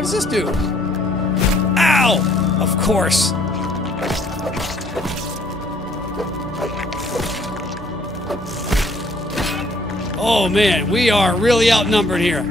what does this do? Ow! Of course. Oh man, we are really outnumbered here.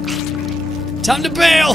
Time to bail!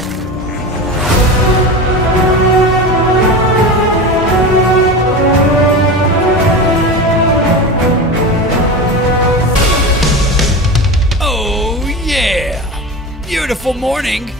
Oh yeah! Beautiful morning,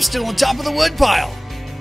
I'm still on top of the woodpile.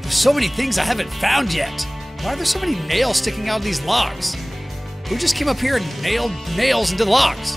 There's so many things I haven't found yet. Why are there so many nails sticking out of these logs? Who just came up here and nailed nails into the logs?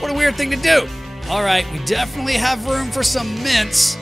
What a weird thing to do. All right, we definitely have room for some mints.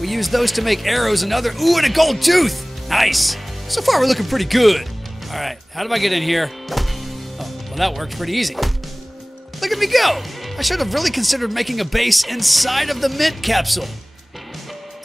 We use those to make arrows and other. Ooh, and a gold tooth! Nice! So far, we're looking pretty good. All right, how do I get in here? Oh, well, that worked pretty easy. Look at me go! I should have really considered making a base inside of the mint capsule.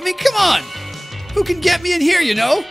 Mean, come on! Who can get me in here, you know?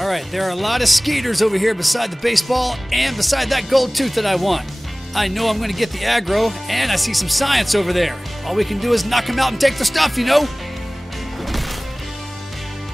All right, there are a lot of skaters over here beside the baseball and beside that gold tooth that I want. I know I'm going to get the aggro, and I see some science over there. All we can do is knock them out and take their stuff, you know?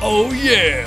Oh, yeah!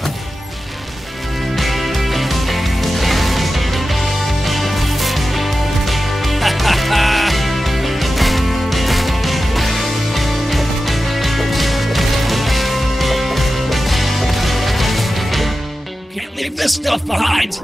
Stuff behind!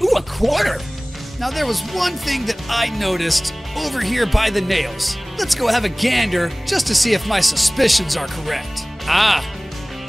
Ooh, a quarter! Now, there was one thing that I noticed over here by the nails. Let's go have a gander just to see if my suspicions are correct. Ah,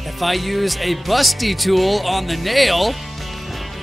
if I use a busty tool on the nail,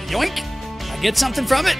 yoink, I get something from it.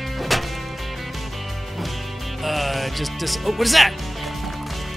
Uh, just, just, oh, what is that?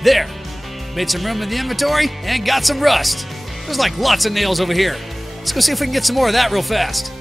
There. Made some room in the inventory and got some rust. There's like lots of nails over here. Let's go see if we can get some more of that real fast.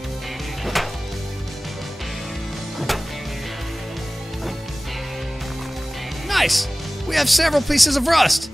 Nice. We have several pieces of rust.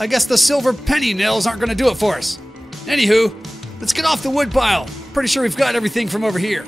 I guess the silver penny nails aren't going to do it for us. Anywho, let's get off the wood pile. Pretty sure we've got everything from over here.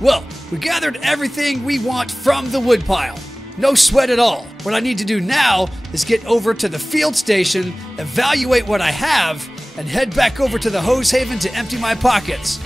Well, we gathered everything we want from the wood pile. No sweat at all. What I need to do now is get over to the field station, evaluate what I have, and head back over to the hose haven to empty my pockets.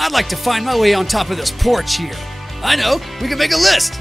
I'd like to find my way on top of this porch here. I know, we can make a list.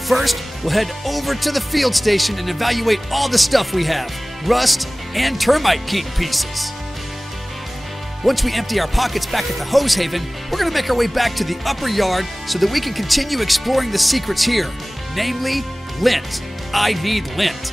First, we'll head over to the field station and evaluate all the stuff we have rust and termite king pieces. Once we empty our pockets back at the hose haven, we're going to make our way back to the upper yard so that we can continue exploring the secrets here, namely lint. I need lint.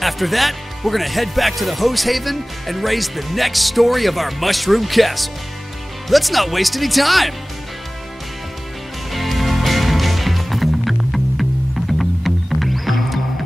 After that, we're going to head back to the hose haven and raise the next story of our mushroom castle. Let's not waste any time.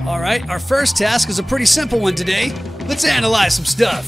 All right, our first task is a pretty simple one today. Let's analyze some stuff.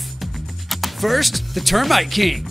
First, the termite king.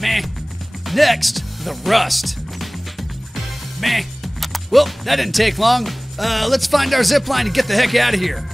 Meh. Next, the rust. Meh. Well, that didn't take long. Uh, let's find our zip line and get the heck out of here.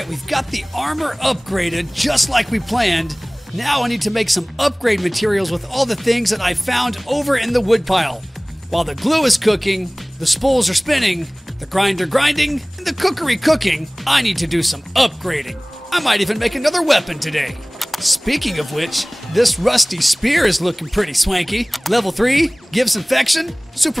Right, we've got the armor upgraded just like we planned. Now I need to make some upgrade materials with all the things that I found over in the woodpile. While the glue is cooking, the spools are spinning, the grinder grinding, and the cookery cooking, I need to do some upgrading. I might even make another weapon today. Speaking of which, this rusty spear is looking pretty swanky. Level 3, gives infection, super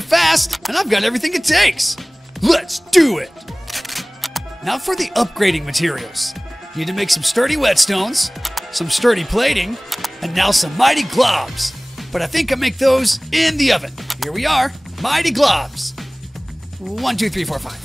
fast, and I've got everything it takes. Let's do it! Now for the upgrading materials. Need to make some sturdy whetstones, some sturdy plating, and now some mighty globs. But I think I make those in the oven. Here we are, mighty globs. One, two, three, four, five.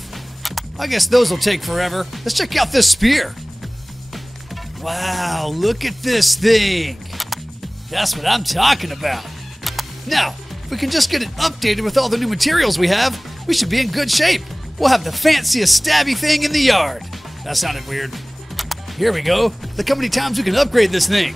I guess those will take forever. Let's check out this spear. Wow, look at this thing. That's what I'm talking about. Now, if we can just get it updated with all the new materials we have, we should be in good shape. We'll have the fanciest stabby thing in the yard. That sounded weird. Here we go. Look how many times we can upgrade this thing.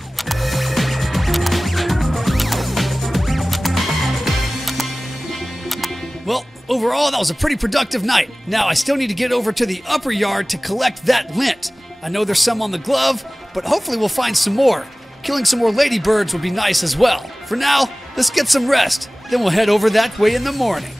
Well, Overall, that was a pretty productive night. Now, I still need to get over to the upper yard to collect that lint. I know there's some on the glove, but hopefully we'll find some more. Killing some more ladybirds would be nice as well. For now, let's get some rest. Then we'll head over that way in the morning.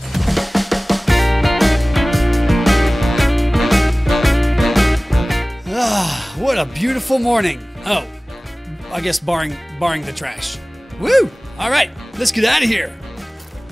Ah, what a beautiful morning. Oh, I guess barring barring the trash. Woo! All right, let's get out of here.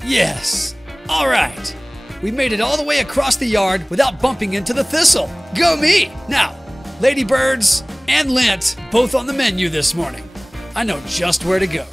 Yes. All right. We made it all the way across the yard without bumping into the thistle. Go me! Now, ladybirds and lint both on the menu this morning. I know just where to go.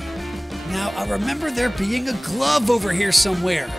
Now, I remember there being a glove over here somewhere.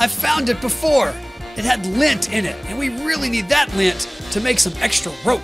I found it before. It had lint in it, and we really need that lint to make some extra rope.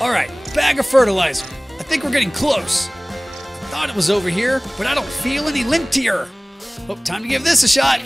All right, bag of fertilizer. I think we're getting close. I thought it was over here, but I don't feel any lint here. Oh, time to give this a shot.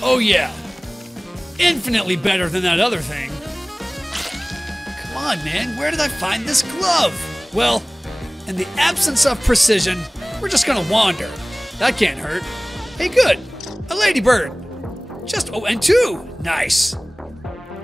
Oh, yeah. Infinitely better than that other thing. Come on, man. Where did I find this glove? Well, in the absence of precision, we're just gonna wander. That can't hurt. Hey, good. A ladybird. Just, oh, and two. Nice.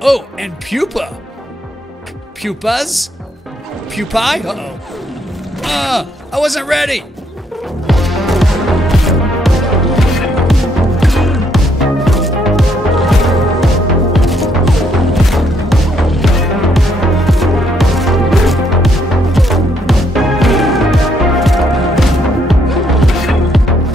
Oh, and pupa. P- pupas? Pupae? Uh oh. Uh, I wasn't ready.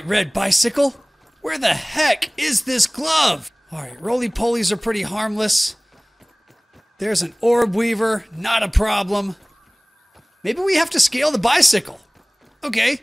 Right, Red Bicycle. Where the heck is this glove? All right, roly polies are pretty harmless. There's an orb weaver, not a problem. Maybe we have to scale the bicycle. Okay.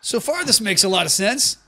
So far, this makes a lot of sense.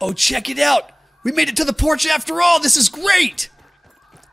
Oh, check it out. We made it to the porch after all. This is great.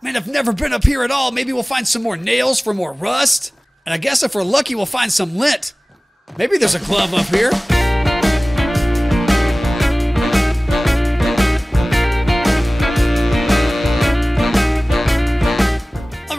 Man, I've never been up here at all. Maybe we'll find some more nails for more rust. And I guess if we're lucky, we'll find some lint. Maybe there's a glove up here.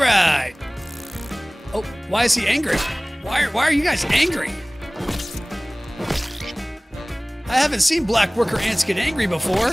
Right. Oh, why is he angry? Why are, why are you guys angry? I haven't seen black worker ants get angry before.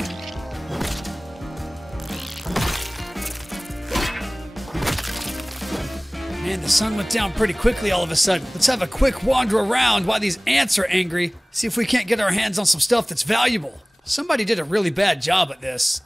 Man, the sun went down pretty quickly all of a sudden. Let's have a quick wander around while these ants are angry. See if we can't get our hands on some stuff that's valuable. Somebody did a really bad job at this.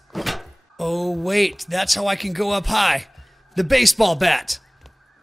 Oh, wait, that's how I can go up high. The baseball bat.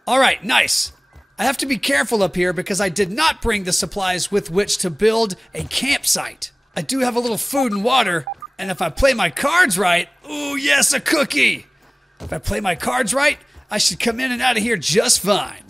All right, nice. I have to be careful up here because I did not bring the supplies with which to build a campsite. I do have a little food and water, and if I play my cards right, ooh, yes, a cookie. If I play my cards right, I should come in and out of here just fine.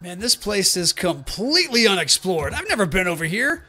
Man, this place is completely unexplored. I've never been over here.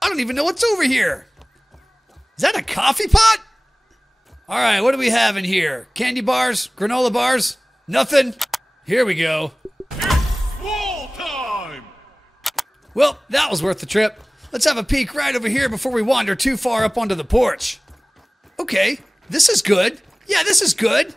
I don't even know what's over here. Is that a coffee pot? All right, what do we have in here? Candy bars? Granola bars? Nothing? Here we go. It's Wall time! Well, that was worth the trip. Let's have a peek right over here before we wander too far up onto the porch. Okay, this is good. Yeah, this is good.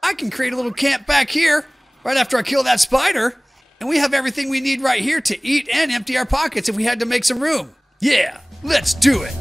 I can create a little camp back here right after I kill that spider. And we have everything we need right here to eat and empty our pockets if we had to make some room. Yeah, let's do it.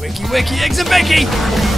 Wakey, wakey, eggs and bakey.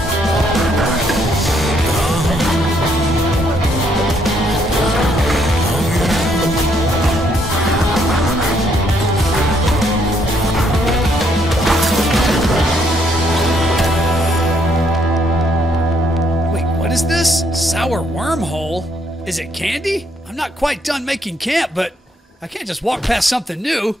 Wormhole? Is it candy? I'm not quite done making camp, but I can't just walk past something new.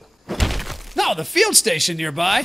No, the field station nearby.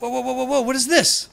Whoa, whoa, whoa, whoa, whoa, what is this?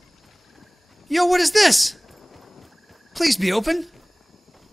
Yo, what is this? Please be open.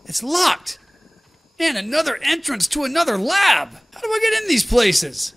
It's locked. And another entrance to another lab. How do I get in these places?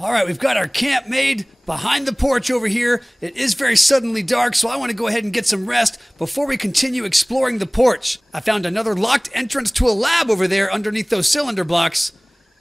All right, we've got our camp made behind the porch over here. It is very suddenly dark, so I want to go ahead and get some rest before we continue exploring the porch. I found another locked entrance to a lab over there underneath those cylinder blocks.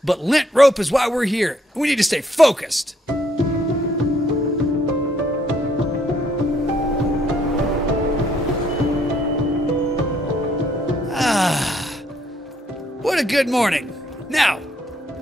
But lint rope is why we're here. We need to stay focused. Ah, what a good morning. Now,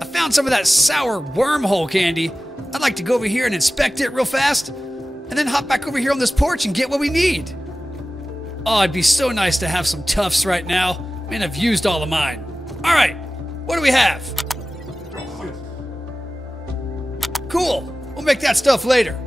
I found some of that sour wormhole candy. I'd like to go over here and inspect it real fast, and then hop back over here on this porch and get what we need. Oh, it'd be so nice to have some tufts right now. Man, I've used all of mine. All right, what do we have? Cool. We'll make that stuff later.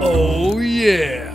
Oh, yeah.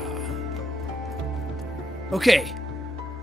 Okay.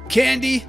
Candy,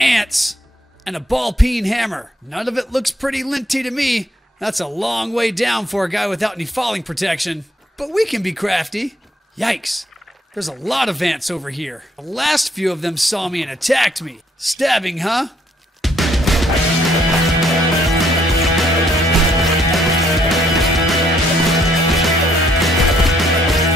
ants, and a ball peen hammer. None of it looks pretty linty to me. That's a long way down for a guy without any falling protection. But we can be crafty. Yikes. There's a lot of ants over here. The last few of them saw me and attacked me. Stabbing, huh?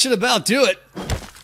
Should about do it.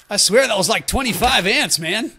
I swear that was like 25 ants, man.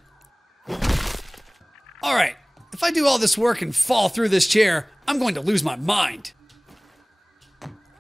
All right, if I do all this work and fall through this chair, I'm going to lose my mind.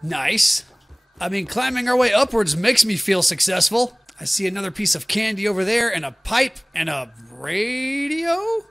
Nice. I mean, climbing our way upwards makes me feel successful. I see another piece of candy over there, and a pipe, and a radio?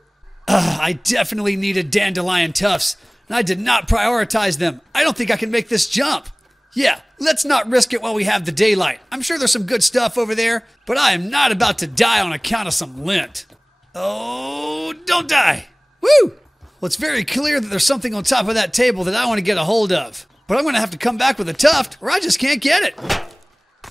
Ugh, I definitely needed dandelion tufts, and I did not prioritize them. I don't think I can make this jump. Yeah, let's not risk it while we have the daylight. I'm sure there's some good stuff over there, but I am not about to die on account of some lint. Oh, don't die. Woo! Well, it's very clear that there's something on top of that table that I want to get a hold of. But I'm going to have to come back with a tuft, or I just can't get it.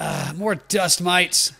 Ah, more dust mites.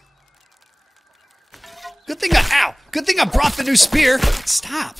Good thing I, ow! Good thing I brought the new spear. Stop.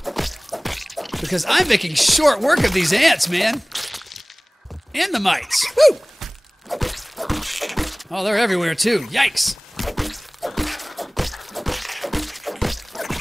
Because I'm making short work of these ants, man. And the mites. Woo! Oh, they're everywhere too. Yikes.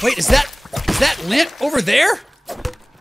Wait, is that is that lint over there?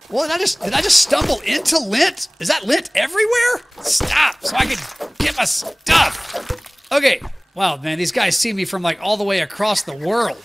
Well, did I just did I just stumble into lint? Is that lint everywhere? Stop, so I can get my stuff. Okay. Wow, man, these guys see me from like all the way across the world.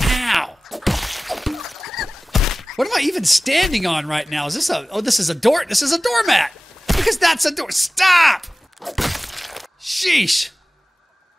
Ow. What am I even standing on right now? Is this a oh this is a door this is a doormat. Because that's a door. Stop! Sheesh.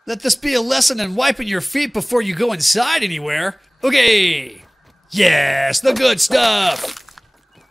Let this be a lesson in wiping your feet before you go inside anywhere. Okay. Yes, the good stuff.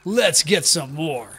Let's get some more.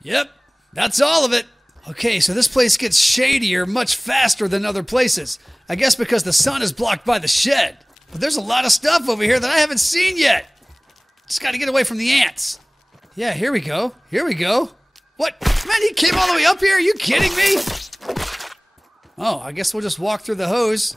Yep, that's all of it. Okay, so this place gets shadier much faster than other places. I guess because the sun is blocked by the shed. But there's a lot of stuff over here that I haven't seen yet. Just gotta get away from the ants. Yeah, here we go. Here we go. What? Man, he came all the way up here? Are you kidding me? Oh, I guess we'll just walk through the hose.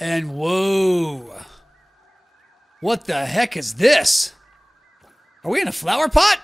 And whoa. What the heck is this? Are we in a flower pot?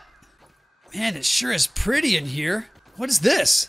Man, it sure is pretty in here. What is this?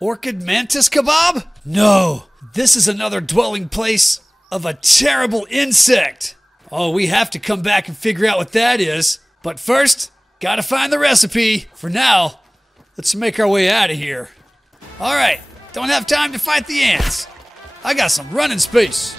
Orchid mantis kebab? No, this is another dwelling place of a terrible insect. Oh, we have to come back and figure out what that is. But first, gotta find the recipe. For now, let's make our way out of here. All right, don't have time to fight the ants. I got some running space.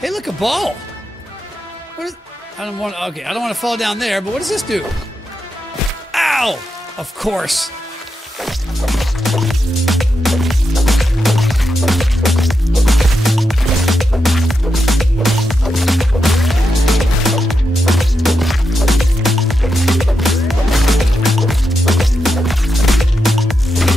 Hey, look, a ball. What is? I don't want. Okay, I don't want to fall down there. But what does this do? Ow! Of course.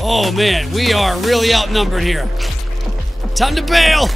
Oh man, we are really outnumbered here. Time to bail!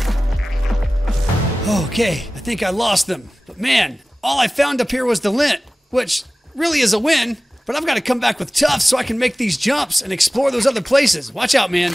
Okay, I think I lost them. But man, all I found up here was the lint, which really is a win, but I've got to come back with tough so I can make these jumps and explore those other places. Watch out, man.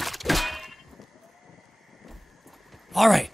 All right,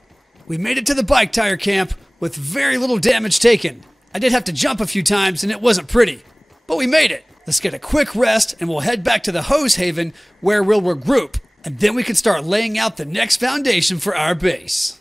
we made it to the bike tire camp with very little damage taken. I did have to jump a few times and it wasn't pretty, but we made it. Let's get a quick rest and we'll head back to the hose haven where we'll regroup. And then we can start laying out the next foundation for our base.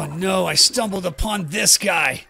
Oh no, I stumbled upon this guy.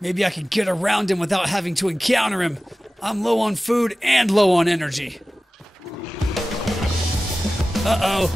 Maybe I can get around him without having to encounter him. I'm low on food and low on energy. Uh oh.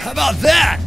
How about that?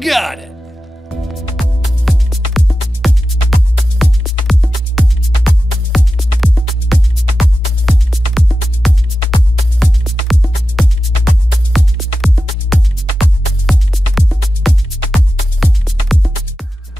Got it.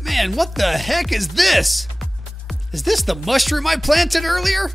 Man, what the heck is this? Is this the mushroom I planted earlier?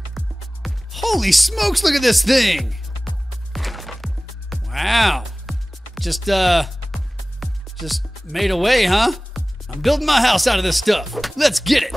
Holy smokes, look at this thing! Wow. Just, uh, just made away, huh? I'm building my house out of this stuff. Let's get it.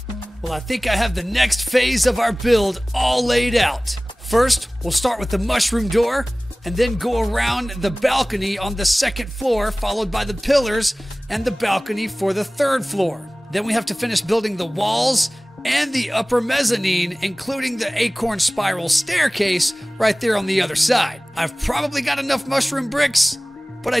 Well, I think I have the next phase of our build all laid out. First, we'll start with the mushroom door and then go around the balcony on the second floor, followed by the pillars and the balcony for the third floor. Then we have to finish building the walls and the upper mezzanine, including the acorn spiral staircase right there on the other side. I've probably got enough mushroom bricks, but I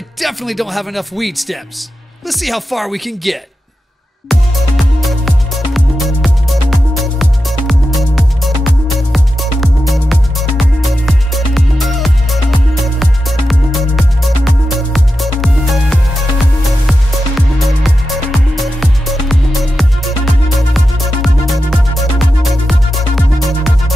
definitely don't have enough weed stems. Let's see how far we can get.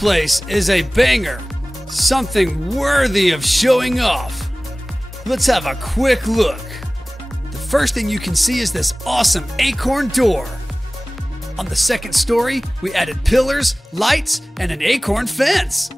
Place is a banger. Something worthy of showing off. Let's have a quick look. The first thing you can see is this awesome acorn door. On the second story, we added pillars, lights, and an acorn fence.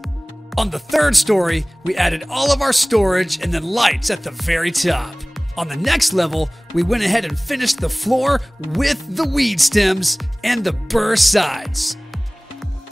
On the third story, we added all of our storage and then lights at the very top. On the next level, we went ahead and finished the floor with the weed stems and the burr sides.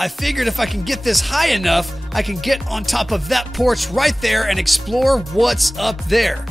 I figured if I can get this high enough, I can get on top of that porch right there and explore what's up there.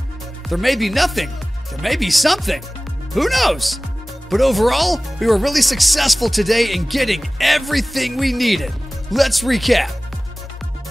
There may be nothing, there may be something. Who knows? But overall, we were really successful today in getting everything we needed. Let's recap.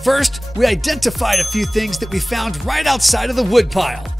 First, we identified a few things that we found right outside of the woodpile.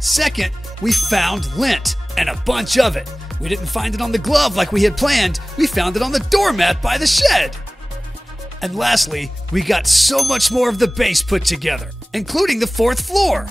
Second, we found lint, and a bunch of it. We didn't find it on the glove like we had planned, we found it on the doormat by the shed. And lastly, we got so much more of the base put together, including the fourth floor.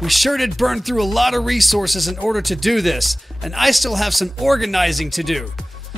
We sure did burn through a lot of resources in order to do this, and I still have some organizing to do.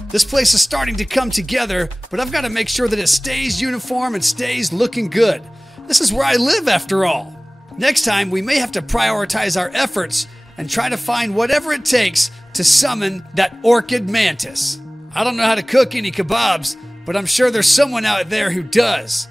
This place is starting to come together, but I've got to make sure that it stays uniform and stays looking good. This is where I live, after all. Next time, we may have to prioritize our efforts and try to find whatever it takes to summon that orchid mantis. I don't know how to cook any kebabs, but I'm sure there's someone out there who does.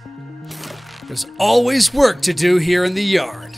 There's always work to do here in the yard.